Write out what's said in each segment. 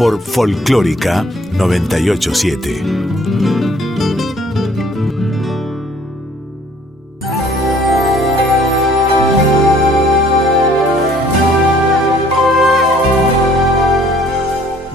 Por Folclórica 987.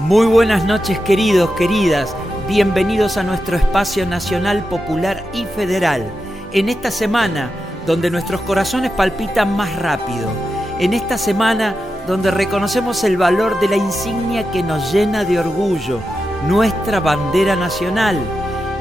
Muy buenas noches queridos, queridas. Bienvenidos a nuestro espacio nacional, popular y federal. En esta semana donde nuestros corazones palpitan más rápido. En esta semana donde reconocemos el valor de la insignia que nos llena de orgullo, nuestra bandera nacional.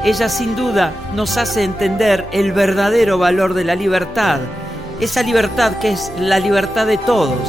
Ella sin duda nos hace entender el verdadero valor de la libertad, esa libertad que es la libertad de todos.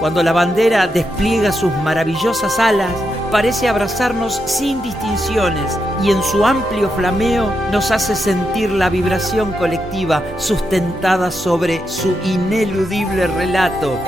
Cuando la bandera despliega sus maravillosas alas, parece abrazarnos sin distinciones y en su amplio flameo nos hace sentir la vibración colectiva sustentada sobre su ineludible relato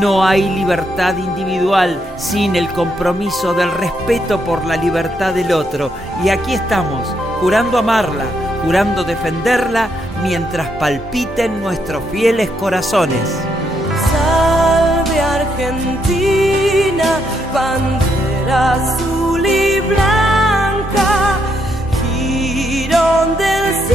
no hay libertad individual sin el compromiso del respeto por la libertad del otro. Y aquí estamos, jurando amarla, jurando defenderla, mientras palpiten nuestros fieles corazones. Salve Argentina, bandera azul y blanca,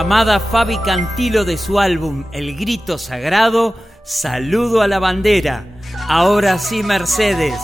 amada Fabi Cantilo de su álbum El Grito Sagrado, Saludo a la Bandera. Ahora sí, Mercedes,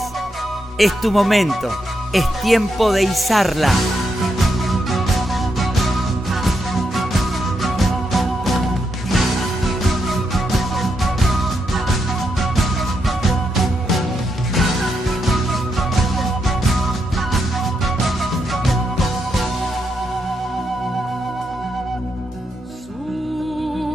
es tu momento, es tiempo de izarla.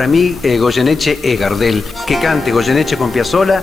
Para mí, eh, Goyeneche es Gardel. Que cante Goyeneche con Piazzolla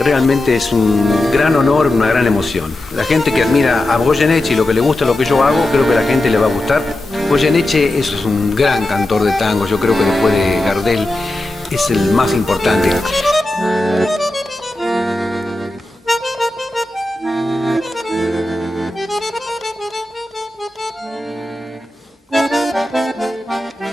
realmente es un gran honor, una gran emoción. La gente que admira a Goyeneche y lo que le gusta lo que yo hago, creo que a la gente le va a gustar. Goyeneche es un gran cantor de tango, yo creo que después de Gardel es el más importante.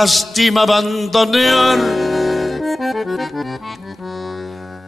Lástima abandonar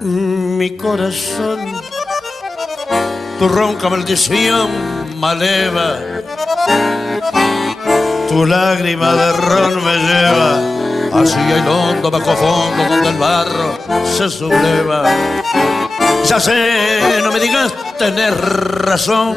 mi corazón. Tu ronca maldición maleva, tu lágrima de ron me lleva hacia el hondo bajo fondo donde el barro se subleva. Ya sé, no me digas tener razón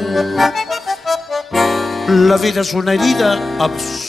la vida es una herida absurda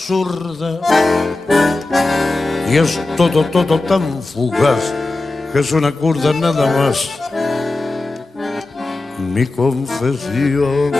y es todo, todo tan fugaz que es una curda nada más. Mi confesión.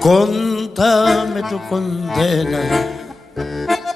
Contame tu condena,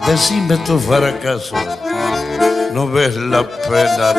decime tu fracaso. No ves la pena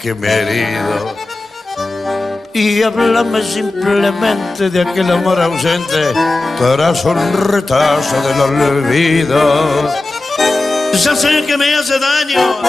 que me he herido y háblame simplemente de aquel amor ausente tras un retazo del olvido. Ya sé que me hace daño,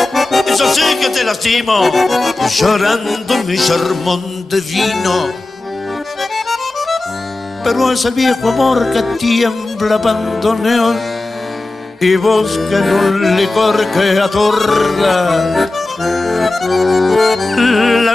yo sé que te lastimo, llorando mi sermón de vino. Pero es el viejo amor que tiembla bandoneón y busca en un licor que atorda la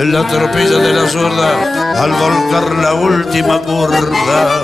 en la tropilla de la zurda al volcar la última curda.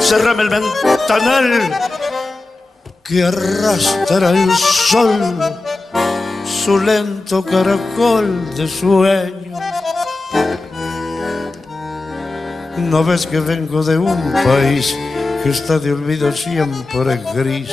Cerrame el ventanal que arrastra el sol su lento caracol de sueño. No ves que vengo de un país que está de olvido siempre gris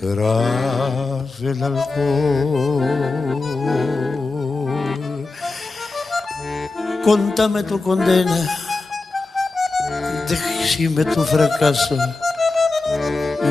tras el alcohol. Contame tu condena, decime tu fracaso.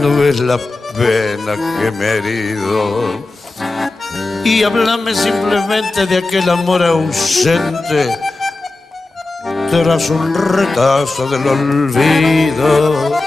No ves la pena que me he herido. Y háblame simplemente de aquel amor ausente tras un retazo del olvido.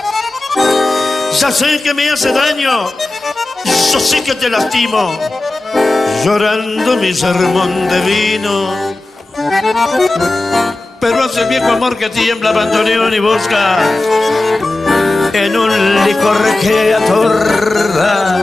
Ya sé que me hace daño yo sé que te lastimo, llorando mi sermón de vino. Pero hace viejo amor que tiembla bandoneón y busca en un licor que atorda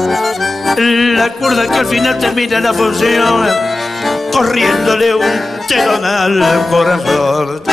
la cuerda que al final termina la función corriéndole un telón al corazón.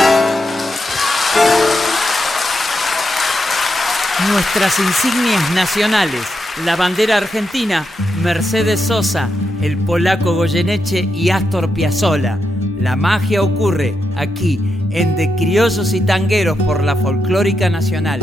Nuestras insignias nacionales, la bandera argentina, Mercedes Sosa, el polaco Goyeneche y Astor Piazzolla. La magia ocurre aquí, en De Criollos y Tangueros por la Folclórica Nacional.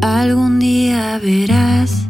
Algún día verás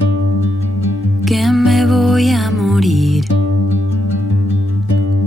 que me voy a morir.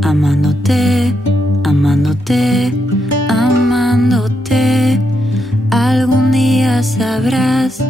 Amándote, amándote, amándote. Algún día sabrás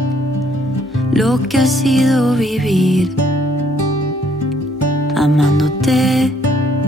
lo que ha sido vivir. Amándote,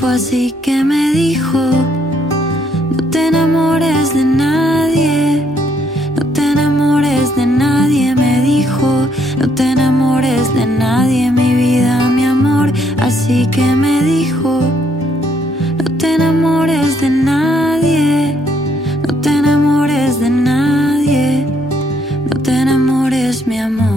Fue así que me dijo, no te enamores de nadie.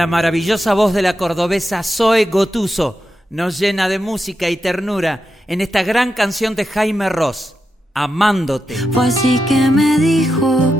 La maravillosa voz de la cordobesa Zoe Gotuso. Nos llena de música y ternura en esta gran canción de Jaime Ross, Amándote. Fue así que me dijo,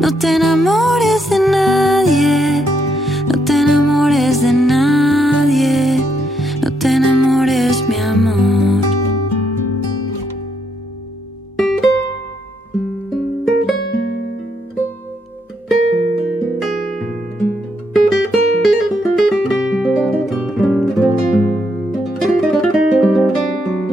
no te enamores de nadie,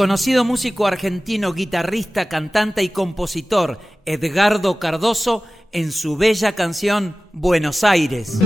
El reconocido músico argentino, guitarrista, cantante y compositor Edgardo Cardoso en su bella canción Buenos Aires.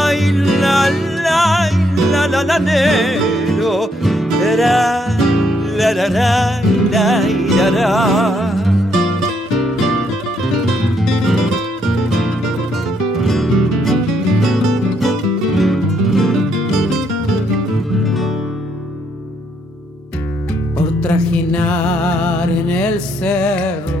Trajinar en el cerro,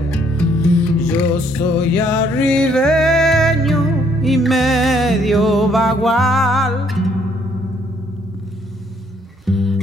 yo soy arribeño y medio bagual.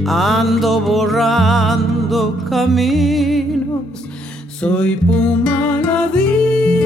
Ando borrando caminos, soy puma ladino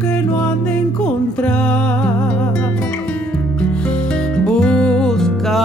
que no han de encontrar.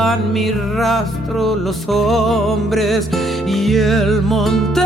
Mi rastro los hombres y el monte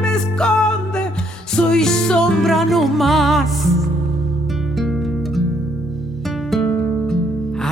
me esconde, soy sombra no más.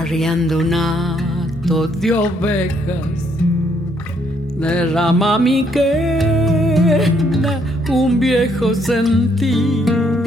arriando un hato de ovejas, derrama mi quena un viejo sentir.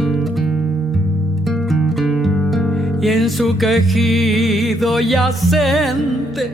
En su quejido yacente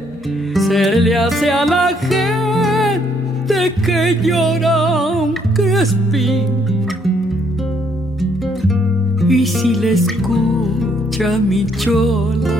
se le hace a la gente que llora un crespín. Y si le escucha mi chola,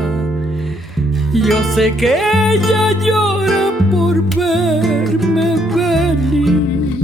yo sé que ella llora por verme venir.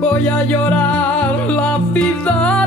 Voy a llorar la vidala,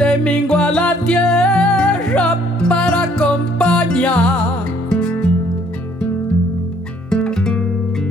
le a la tierra para acompañar.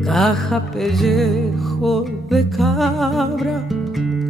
Caja pellejo de cabra,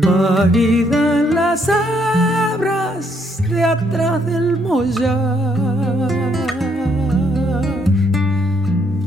parida en las abras de atrás del mollar.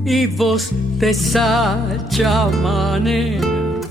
y vos de sacha maneras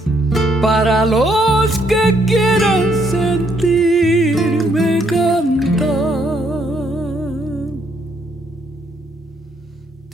para los que quieran sentirme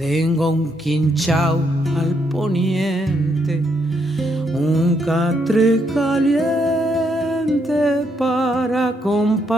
Tengo un quinchao al poniente, un catre caliente para compartir.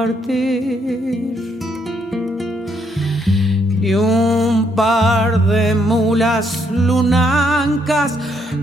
Y un par de mulas lunancas,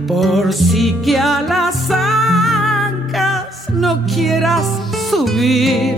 por si que a las ancas no quieras subir.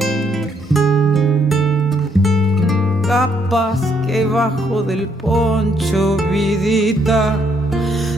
Capaz que bajo del poncho, vidita,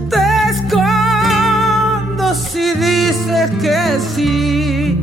te escondo si dices que sí.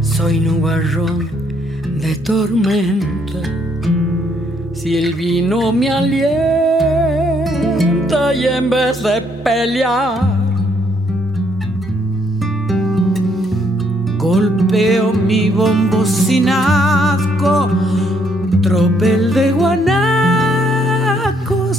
Soy nubarrón de tormenta. Si el vino me alienta y en vez de pelear, Golpeo mi bombo sin asco, tropel de guanacos,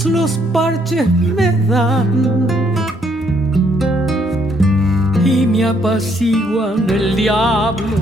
los parches me dan. y me apaciguan el diablo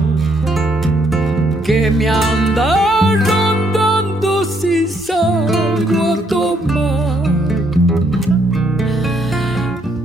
que me anda rondando si salgo a tomar.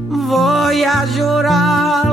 Voy a llorar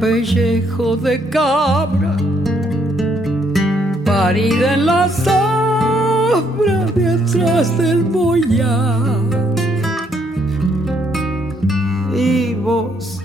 Pellejo de cabra, parida en la sombra detrás del boyar. y vos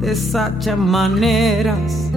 desacha maneras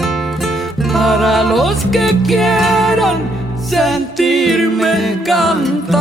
Para los que quieran sentirme cantar.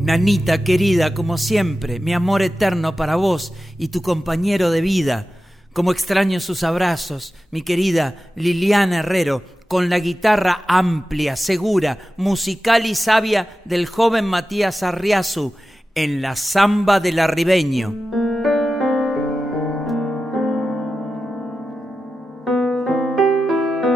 Nanita querida, como siempre, mi amor eterno para vos y tu compañero de vida. Como extraño sus abrazos, mi querida Liliana Herrero, con la guitarra amplia, segura, musical y sabia del joven Matías Arriazu en la samba del arribeño.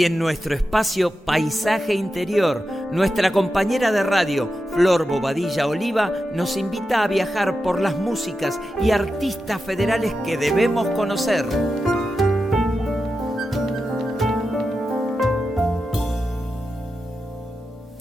Y en nuestro espacio Paisaje Interior, nuestra compañera de radio, Flor Bobadilla Oliva, nos invita a viajar por las músicas y artistas federales que debemos conocer.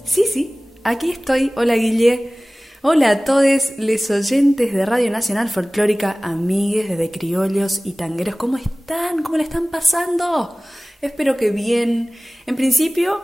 Sí, sí, aquí estoy. Hola Guille. Hola a todos los oyentes de Radio Nacional Folclórica, amigues de Criollos y Tangueros. ¿Cómo están? ¿Cómo le están pasando? Espero que bien. En principio,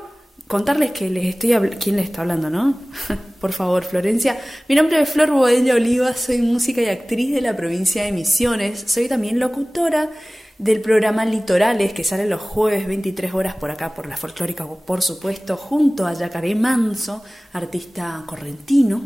contarles que les estoy quién les está hablando, ¿no? Por favor, Florencia. Mi nombre es Flor Boella Oliva, soy música y actriz de la provincia de Misiones. Soy también locutora del programa Litorales que sale los jueves 23 horas por acá por la folclórica, por supuesto, junto a Yacaré Manso, artista correntino.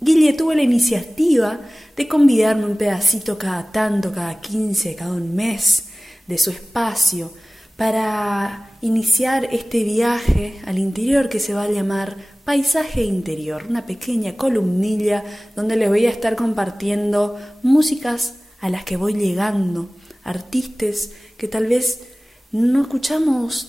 Guille tuvo la iniciativa de convidarme un pedacito cada tanto, cada 15, cada un mes de su espacio para iniciar este viaje al interior que se va a llamar Paisaje Interior, una pequeña columnilla donde les voy a estar compartiendo músicas a las que voy llegando, artistas que tal vez no escuchamos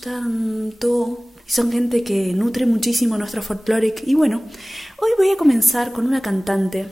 tanto y son gente que nutre muchísimo nuestro folclore. Y bueno, hoy voy a comenzar con una cantante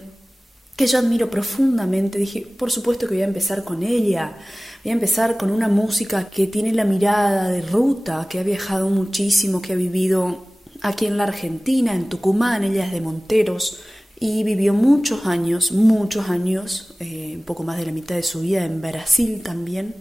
yo admiro profundamente. Dije, por supuesto que voy a empezar con ella. Voy a empezar con una música que tiene la mirada de ruta, que ha viajado muchísimo, que ha vivido aquí en la Argentina, en Tucumán, ella es de Monteros y vivió muchos años, muchos años, eh, un poco más de la mitad de su vida en Brasil también.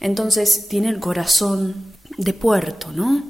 Entonces tiene el corazón de puerto, ¿no?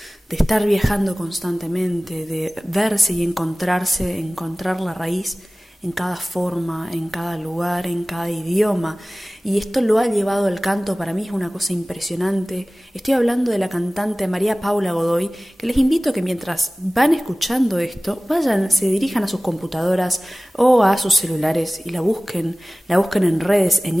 De estar viajando constantemente, de verse y encontrarse, encontrar la raíz en cada forma, en cada lugar, en cada idioma. Y esto lo ha llevado al canto, para mí es una cosa impresionante. Estoy hablando de la cantante María Paula Godoy, que les invito a que mientras van escuchando esto, vayan, se dirijan a sus computadoras o a sus celulares y la busquen. La busquen en redes, en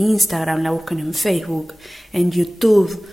Instagram, la busquen en Facebook, en YouTube.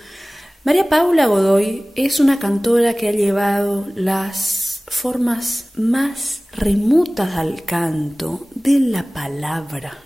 María Paula Godoy es una cantora que ha llevado las formas más remotas al canto de la palabra.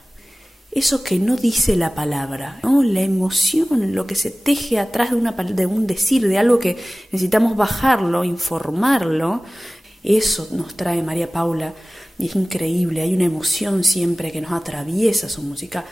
Eso que no dice la palabra, ¿no? la emoción, lo que se teje atrás de, una, de un decir, de algo que necesitamos bajarlo, informarlo, eso nos trae María Paula y es increíble, hay una emoción siempre que nos atraviesa su música.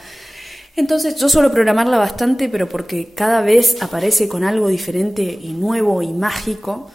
Entonces yo suelo programarla bastante, pero porque cada vez aparece con algo diferente y nuevo y mágico,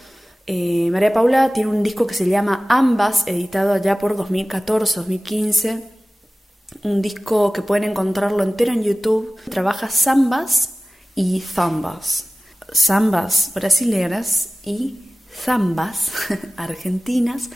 eh, María Paula tiene un disco que se llama Ambas, editado allá por 2014-2015. Un disco que pueden encontrarlo entero en YouTube. Trabaja zambas y zambas. Zambas brasileras y zambas argentinas.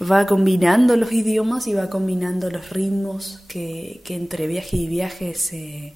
Va combinando los idiomas y va combinando los ritmos que, que entre viaje y viaje se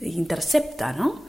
intercepta, ¿no?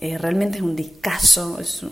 Eh, realmente es un discazo, es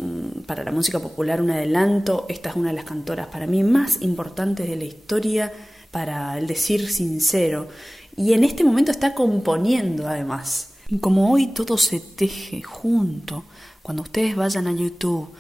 para la música popular un adelanto. Esta es una de las cantoras para mí más importantes de la historia, para el decir sincero. Y en este momento está componiendo además. Como hoy todo se teje junto, cuando ustedes vayan a YouTube,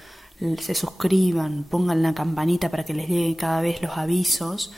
se suscriban, pongan la campanita para que les lleguen cada vez los avisos,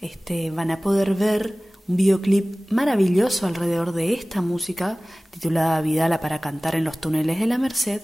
este, van a poder ver un videoclip maravilloso alrededor de esta música titulada Vidala para cantar en los túneles de la Merced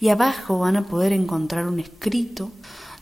y abajo van a poder encontrar un escrito.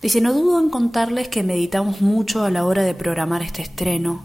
Dice, no dudo en contarles que meditamos mucho a la hora de programar este estreno.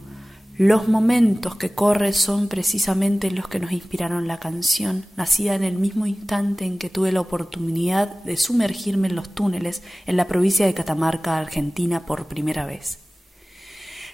Los momentos que corre son precisamente los que nos inspiraron la canción, nacida en el mismo instante en que tuve la oportunidad de sumergirme en los túneles en la provincia de Catamarca, Argentina, por primera vez.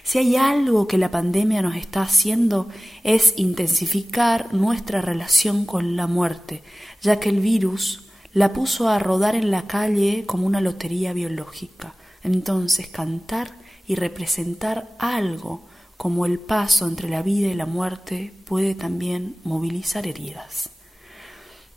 Si hay algo que la pandemia nos está haciendo es intensificar nuestra relación con la muerte, ya que el virus la puso a rodar en la calle como una lotería biológica. Entonces cantar y representar algo como el paso entre la vida y la muerte puede también movilizar heridas.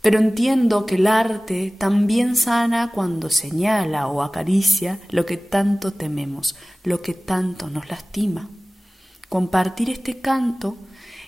Pero entiendo que el arte también sana cuando señala o acaricia lo que tanto tememos, lo que tanto nos lastima. Compartir este canto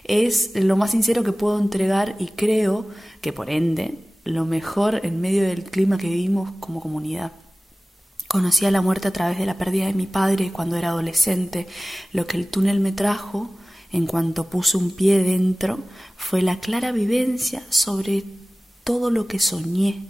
es lo más sincero que puedo entregar y creo que por ende lo mejor en medio del clima que vivimos como comunidad. Conocí a la muerte a través de la pérdida de mi padre cuando era adolescente. Lo que el túnel me trajo, en cuanto puse un pie dentro, fue la clara vivencia sobre todo lo que soñé,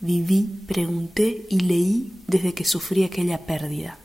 viví, pregunté y leí desde que sufrí aquella pérdida.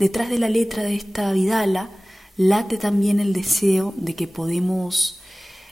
Detrás de la letra de esta Vidala late también el deseo de que podemos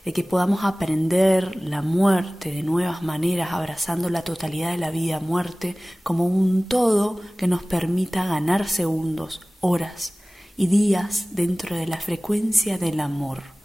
de que podamos aprender la muerte de nuevas maneras, abrazando la totalidad de la vida, muerte, como un todo que nos permita ganar segundos, horas y días dentro de la frecuencia del amor.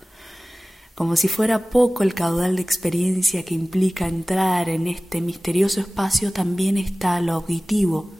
Como si fuera poco el caudal de experiencia que implica entrar en este misterioso espacio, también está lo auditivo.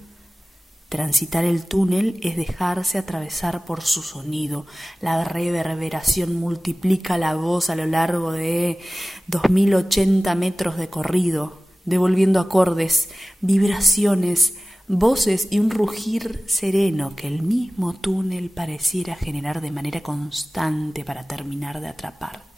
Transitar el túnel es dejarse atravesar por su sonido. La reverberación multiplica la voz a lo largo de 2080 metros de corrido, devolviendo acordes, vibraciones, voces y un rugir sereno que el mismo túnel pareciera generar de manera constante para terminar de atrapar.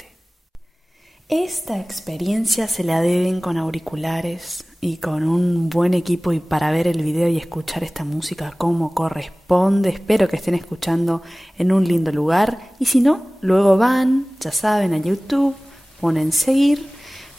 Esta experiencia se la deben con auriculares y con un buen equipo y para ver el video y escuchar esta música como corresponde. Espero que estén escuchando en un lindo lugar y si no, luego van, ya saben, a YouTube, ponen seguir,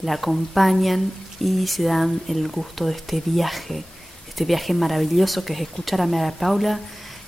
la acompañan y se dan el gusto de este viaje, este viaje maravilloso que es escuchar a Mara Paula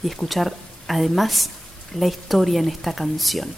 y escuchar además la historia en esta canción.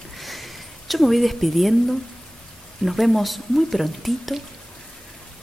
Yo me voy despidiendo nos vemos muy prontito.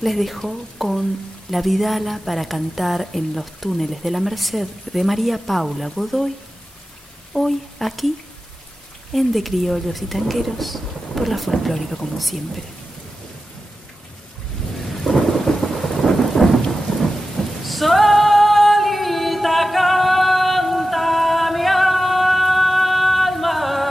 Les dejo con La Vidala para cantar en los túneles de la Merced de María Paula Godoy, hoy aquí en De Criollos y Tanqueros por la folclórica como siempre.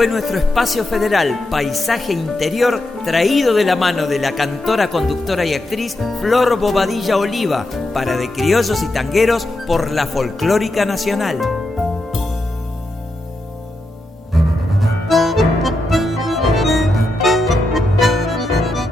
Fue nuestro espacio federal Paisaje Interior traído de la mano de la cantora, conductora y actriz Flor Bobadilla Oliva para De Criollos y Tangueros por la Folclórica Nacional.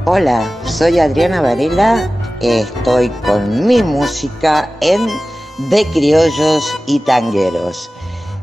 Hola, soy Adriana Varela, estoy con mi música en De Criollos y Tangueros.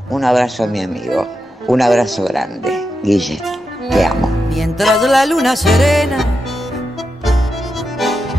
Un abrazo a mi amigo, un abrazo grande, Guille, te amo. Mientras la luna serena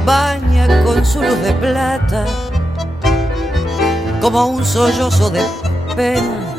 baña con su luz de plata, como un sollozo de pena,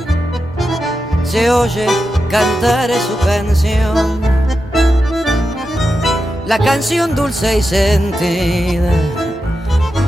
se oye cantar su canción. La canción dulce y sentida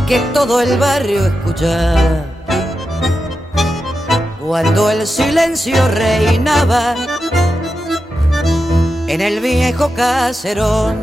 que todo el barrio escuchaba. Cuando el silencio reinaba en el viejo caserón.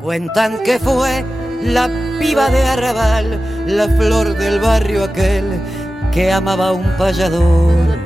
Cuentan que fue la piba de Arrabal, la flor del barrio aquel que amaba un payador.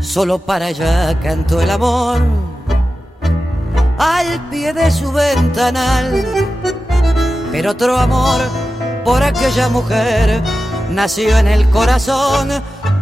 Solo para ella cantó el amor al pie de su ventanal. Pero otro amor por aquella mujer nació en el corazón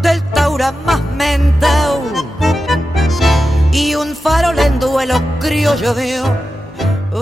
del Taura más mentao. Y un farol en duelo criollo vio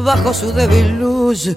bajo su débil luz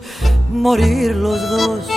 morir los dos.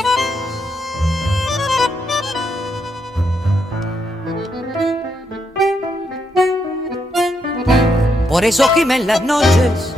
Por eso gimen las noches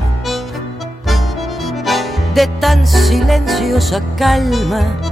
de tan silenciosa calma.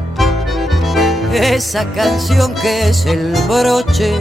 Esa canción que es el broche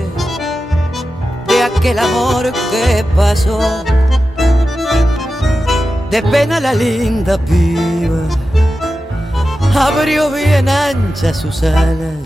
de aquel amor que pasó. De pena la linda piba abrió bien anchas sus alas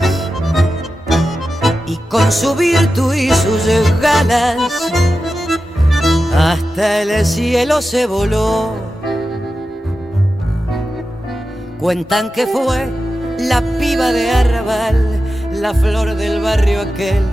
y con su virtud y sus galas hasta el cielo se voló. Cuentan que fue la piba de Arrabal, la flor del barrio aquel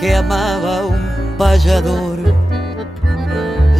que amaba un payador.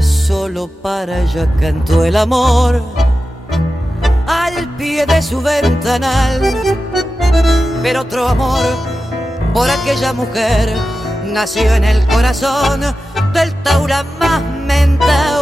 Solo para ella cantó el amor al pie de su ventanal. Pero otro amor por aquella mujer nació en el corazón del Taura más mentao.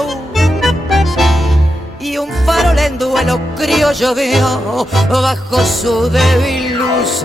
Y un farol en duelo criollo vio bajo su débil luz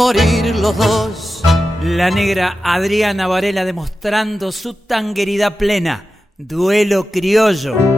morir los dos. La negra Adriana Varela demostrando su tangueridad plena. Duelo criollo.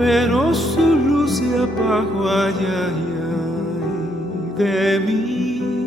Pero su luz se apagó, ay, ay, de mí.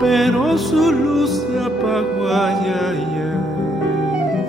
pero su luz se apagó, ay, ay,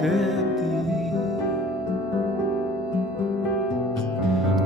de ti.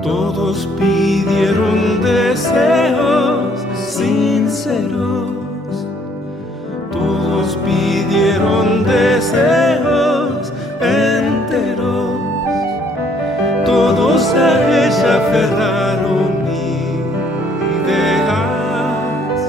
Todos pidieron deseos sinceros Todos pidieron deseos a ella aferraron ideas,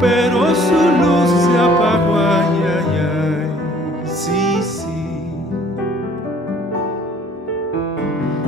pero su luz se apagó, ay, ay, ay, sí, sí.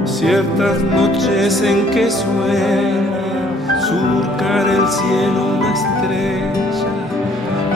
Ciertas noches en que suena surcar el cielo una estrella,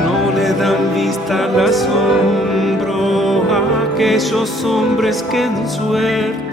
no le dan vista al asombro a aquellos hombres que en suerte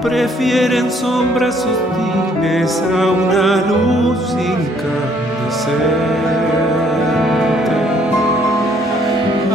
prefieren sombras sutiles a una luz incandescente.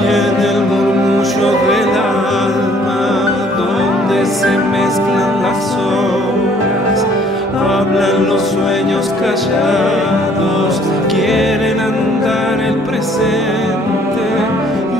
Y en el murmullo del alma, donde se mezclan las horas, hablan los sueños callados, quieren andar el presente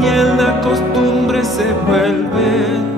y en la costumbre se vuelven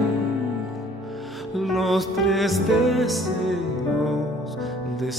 deseos de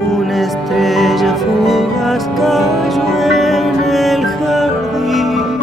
Una estrella fugaz cayó en el jardín.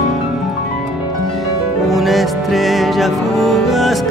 Una estrella fugaz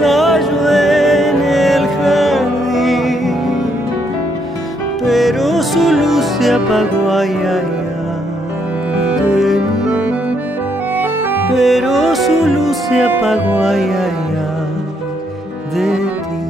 de mí. Pero su luz se apagó, ay, de ti.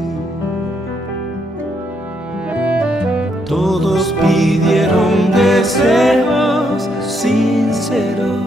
Todos pidieron deseos sinceros.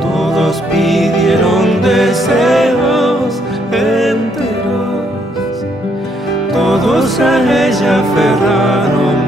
Todos pidieron deseos enteros. Todos a ella aferraron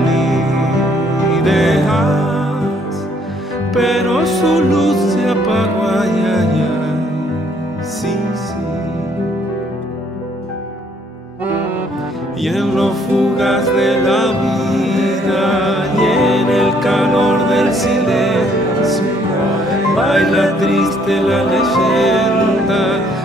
triste la leyenda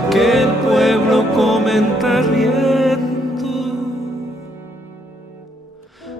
que el pueblo comenta riendo.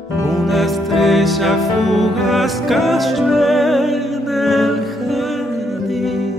Una estrella fugaz cayó en el jardín.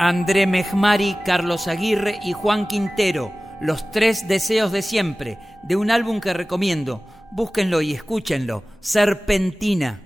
André Mejmari, Carlos Aguirre y Juan Quintero, Los Tres Deseos de Siempre, de un álbum que recomiendo. Búsquenlo y escúchenlo, Serpentina.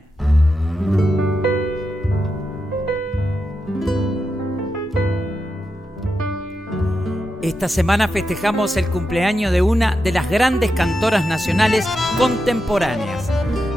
Esta semana festejamos el cumpleaños de una de las grandes cantoras nacionales contemporáneas,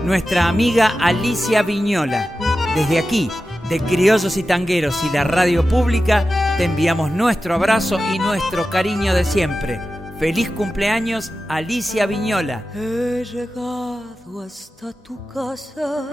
nuestra amiga Alicia Viñola. Desde aquí, de Criollos y Tangueros y la radio pública, te enviamos nuestro abrazo y nuestro cariño de siempre. Feliz cumpleaños, Alicia Viñola. He llegado hasta tu casa.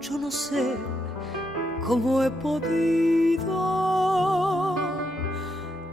Yo no sé cómo he podido.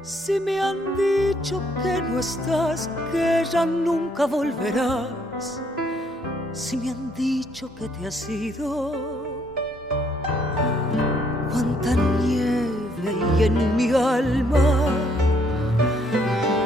Si me han dicho que no estás, que ya nunca volverás. Si me han dicho que te has ido. Cuánta nieve hay en mi alma.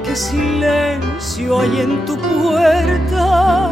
Qué silencio hay en tu puerta.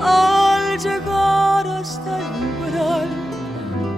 Al llegar hasta el umbral,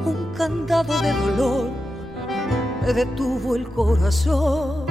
un candado de dolor me detuvo el corazón.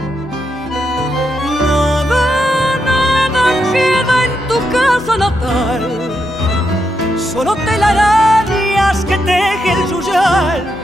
Nada, nada queda en tu casa natal, solo telarañas que teje el yuyal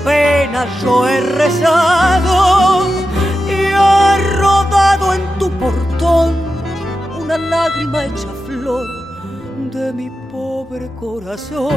tu pena yo he rezado y he rodado en tu portón una lágrima hecha flor de mi pobre corazón.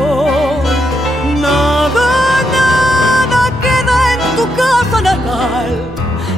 Nada, nada queda en tu casa natal,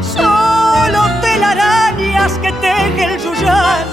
solo telarañas que teje el yuyal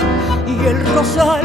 y el rosal.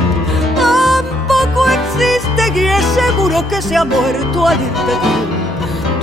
Tampoco existe y es seguro que se ha muerto al irte tú.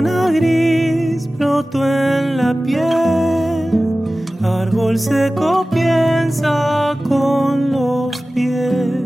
Una zona gris brotó en la piel, árbol seco piensa con los pies.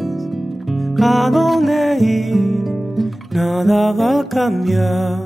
¿A dónde ir? Nada va a cambiar.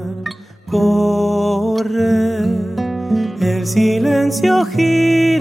Corre, el silencio gira,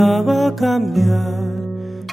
va a cambiar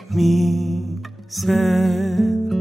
mi sed.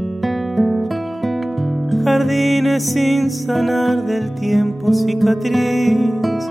Jardines sin sanar del tiempo cicatriz.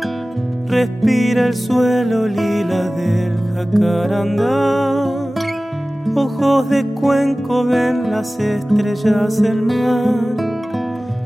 Respira el suelo lila del jacarandá. Ojos de cuenco ven las estrellas del mar.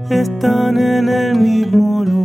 Están en el mismo lugar.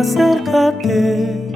Acércate,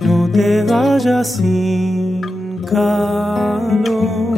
no te vayas sin calor.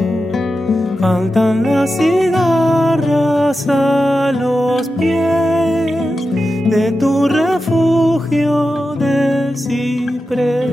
Faltan las cigarras a los pies de tu refugio de ciprés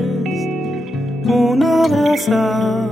una brasa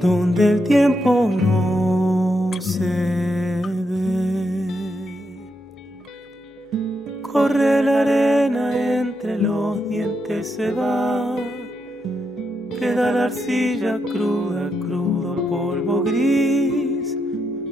donde el tiempo no se ve. Corre la arena los dientes se va, queda la arcilla cruda, crudo polvo gris.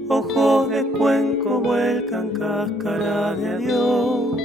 Ojos de cuenco vuelcan cáscara de adiós,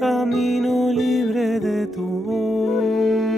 camino libre de tu voz.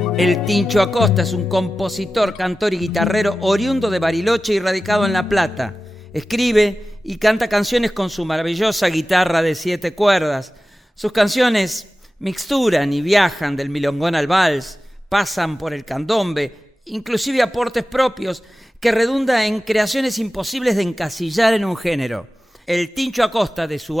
El Tincho Acosta es un compositor, cantor y guitarrero oriundo de Bariloche y radicado en La Plata. Escribe y canta canciones con su maravillosa guitarra de siete cuerdas. Sus canciones mixturan y viajan del milongón al vals, pasan por el candombe, inclusive aportes propios que redunda en creaciones imposibles de encasillar en un género. El Tincho Acosta de su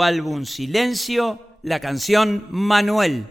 álbum Silencio, la canción Manuel.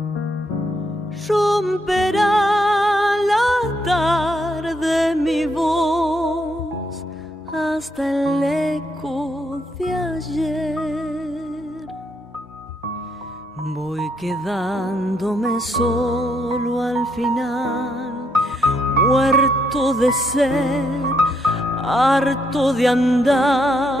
Harto de andar,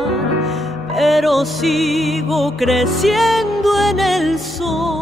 pero sigo creciendo en el sol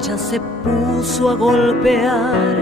Se puso a golpear,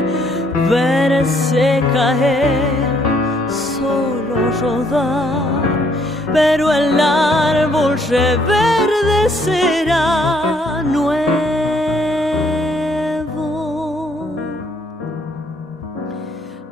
verse caer, solo rodar, pero el árbol reverdecerá nuevo.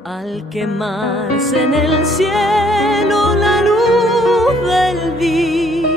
Al quemarse en el cielo la luz del día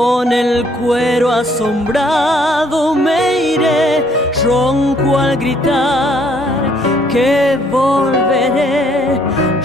con el cuero asombrado me iré, ronco al gritar que volveré,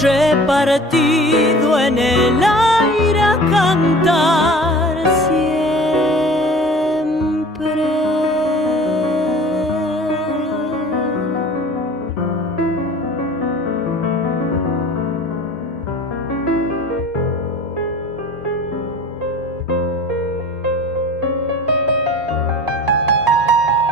repartido en el aire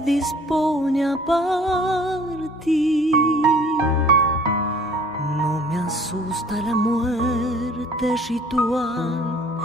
dispone a partir. No me asusta la muerte ritual,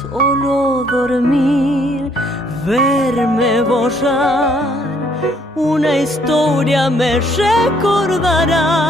solo dormir, verme borrar. Una historia me recordará.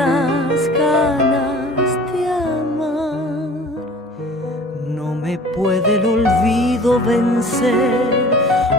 Estas ganas de amar. No me puede el olvido vencer,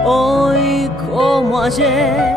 hoy como ayer,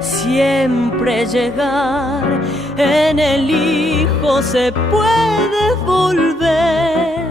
siempre llegar. En el hijo se puede volver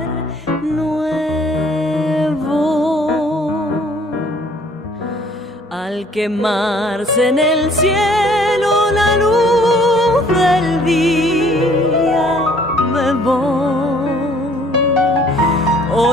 nuevo. Al quemarse en el cielo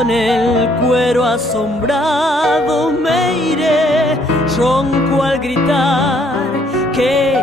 Con el cuero asombrado me iré, ronco al gritar que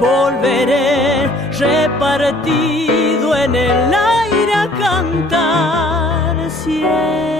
volveré repartido en el aire a cantar siempre.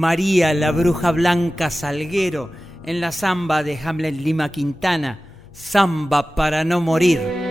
María, la bruja blanca Salguero, en la samba de Hamlet Lima Quintana, Samba para no morir.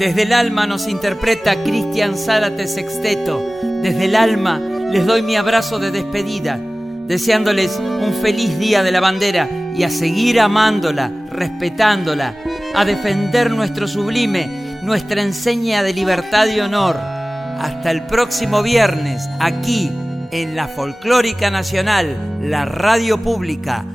Desde el alma nos interpreta Cristian Zárate Sexteto. Desde el alma les doy mi abrazo de despedida, deseándoles un feliz día de la bandera y a seguir amándola, respetándola, a defender nuestro sublime, nuestra enseña de libertad y honor. Hasta el próximo viernes, aquí en la Folclórica Nacional, la radio pública,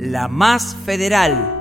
la más federal.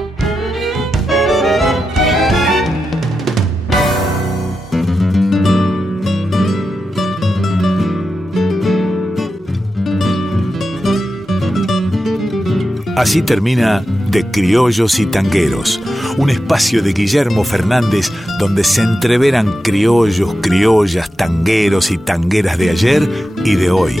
Así termina De Criollos y Tangueros, un espacio de Guillermo Fernández donde se entreveran criollos, criollas, tangueros y tangueras de ayer y de hoy.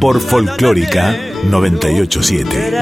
Por Folclórica 987.